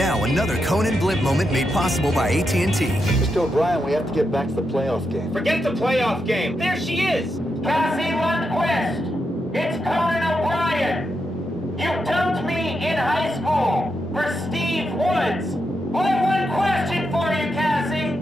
Now another Conan Blimp moment made possible by AT&T. Mr. O'Brien, we have to get back to the playoff game. Forget the playoff game. There she is. Cassie Lundquist. It's Conan O'Brien. You dumped me in high school for Steve Woods. I have one question for you, Cassie.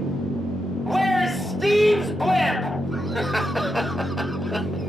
Where's Steve's blimp?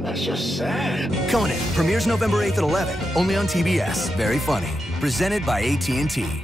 That's just sad. Conan premieres November 8th at 11, only on TBS. Very funny. Presented by AT&T.